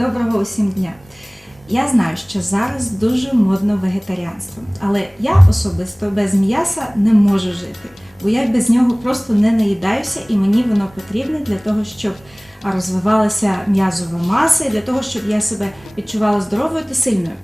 Доброго усім дня! Я знаю, що зараз дуже модно вегетаріанство, але я особисто без м'яса не можу жити, бо я без нього просто не наїдаюся і мені воно потрібне для того, щоб розвивалася м'язова маса і для того, щоб я себе відчувала здоровою та сильною.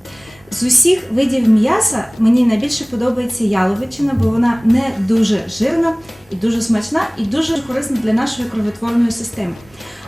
З усіх видів м'яса мені найбільше подобається яловичина, бо вона не дуже жирна і дуже смачна, і дуже корисна для нашої кровотворної системи.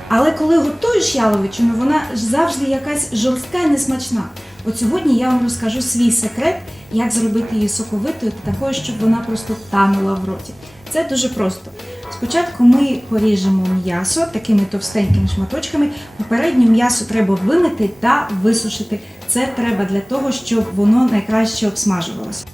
Але коли готуєш яловичину, вона ж завжди якась жорстка і несмачна. От сьогодні я вам розкажу свій секрет, як зробити її соковитою та такою, щоб вона просто танула в роті. Це дуже просто. Спочатку ми поріжемо м'ясо такими товстенькими шматочками. Попередньо м'ясо треба вимити та висушити. Це треба для того, щоб воно найкраще обсмажувалося.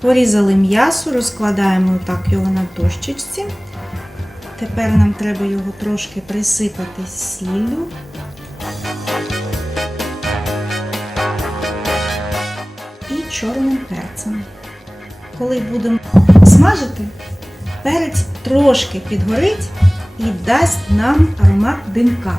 Порізали м'ясо, розкладаємо так його на дощечці. Тепер нам треба його трошки присипати сіллю. І чорним перцем. Коли будемо смажити, перець трошки підгорить і дасть нам аромат димка,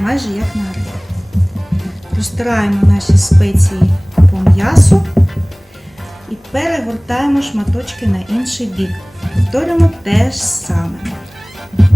майже як на грилі. Розтираємо наші спеції по м'ясу і перегортаємо шматочки на інший бік. Повторюємо те ж саме.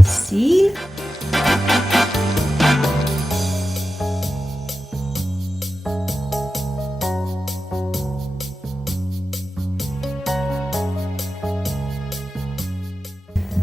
Сіль.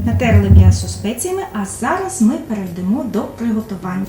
Натерли м'ясо спеціями, а зараз ми перейдемо до приготування.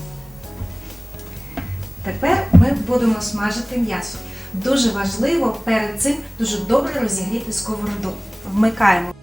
Тепер ми будемо смажити м'ясо. Дуже важливо перед цим дуже добре розігріти сковороду. Вмикаємо.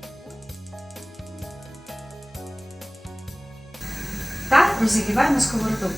Та розігріваємо сковороду.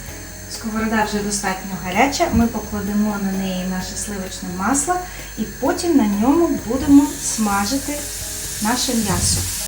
Сковорода вже достатньо гаряча. Ми покладемо на неї наше сливочне масло і потім на ньому будемо смажити наше м'ясо.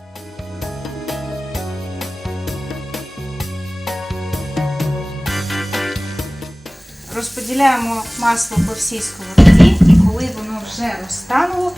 Розподіляємо масло по всій сковороді і коли воно вже розтануло,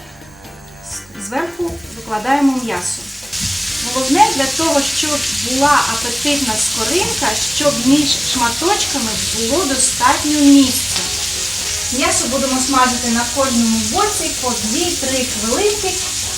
зверху викладаємо м'ясо. Головне для того, щоб була апетитна скоринка, щоб між шматочками було достатньо місця. М'ясо будемо смажити на кожному боці по 2-3 хвилинки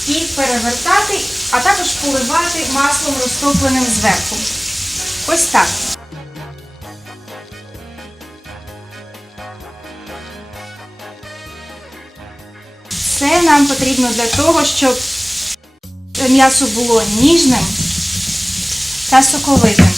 і перевертати, а також поливати маслом розтопленим зверху. Ось так. Нам потрібно для того, щоб м'ясо було ніжним та соковитим.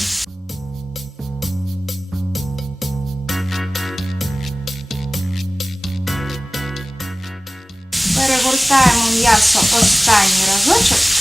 Перегортаємо м'ясо останній разочок.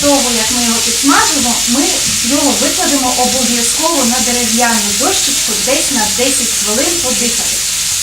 Того, як ми його підсмажимо, ми його викладемо обов'язково на дерев'яну дощечку десь на 10 хвилин подихати.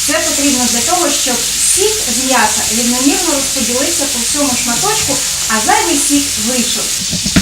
Це потрібно для того, щоб сік з м'яса рівномірно розподілився по всьому шматочку, а зайвий сік вийшов.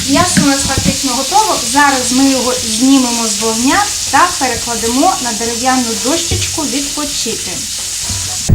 М'ясо у нас фактично готово. Зараз ми його знімемо з вогня та перекладемо на дерев'яну дощечку відпочити.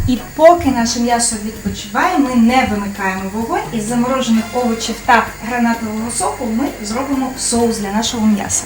І поки наше м'ясо відпочиває, ми не вимикаємо вогонь. Із заморожених овочів та гранатового соку ми зробимо соус для нашого м'яса.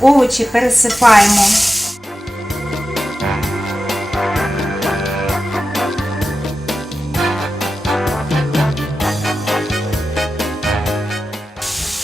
Овочі пересипаємо.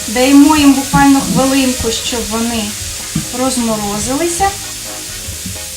Даємо їм буквально хвилинку, щоб вони розморозилися.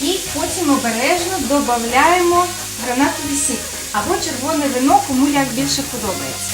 І потім обережно додаємо гранатовий сік або червоне вино, кому як більше подобається.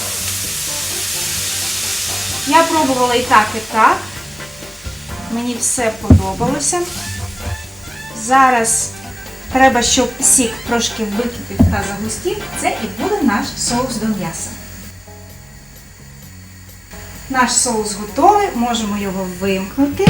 Я пробувала і так, і так. Мені все подобалося. Зараз треба, щоб сік трошки википів та загустів. Це і буде наш соус до м'яса. Наш соус готовий, можемо його вимкнути.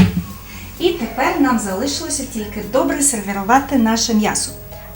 І тепер нам залишилося тільки добре сервірувати наше м'ясо.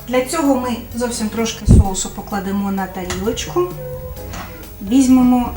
Для цього ми зовсім трошки соусу покладемо на тарілочку, візьмемо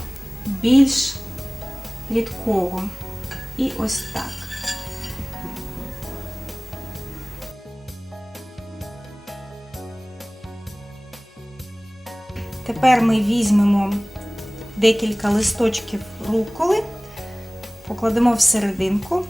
більш рідкого. І ось так. Тепер ми візьмемо декілька листочків руколи, покладемо всерединку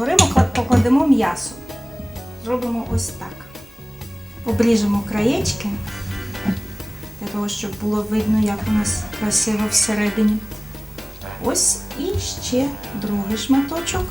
а згори ми кла- покладемо м'ясо. Зробимо ось так. Обріжемо краєчки, для того, щоб було видно, як у нас красиво всередині. Ось і ще другий шматочок.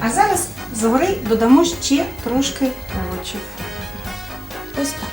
А зараз згори додамо ще трошки овочів. Ось так.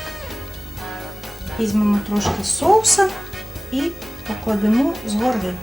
Візьмемо трошки соуса і покладемо згори.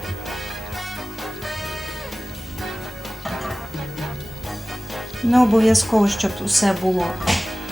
Не обов'язково, щоб усе було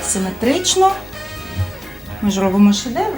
симетрично. Ми ж робимо шедевр.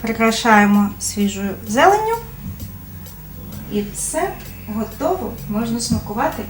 Прикрашаємо свіжою зеленню. І все готово. Можна смакувати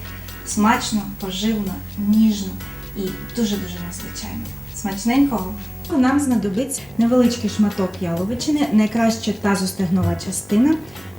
смачно, поживно, ніжно і дуже-дуже незвичайно. Смачненького. Нам знадобиться невеличкий шматок яловичини, найкраще тазостегнова частина,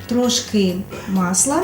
трошки масла.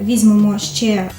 Візьмемо ще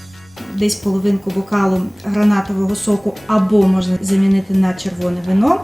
десь половинку бокалу гранатового соку або можна замінити на червоне вино,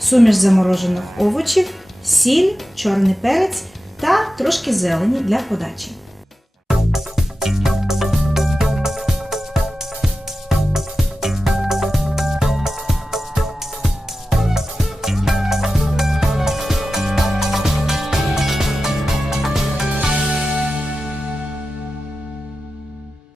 суміш заморожених овочів, сіль, чорний перець та трошки зелені для подачі.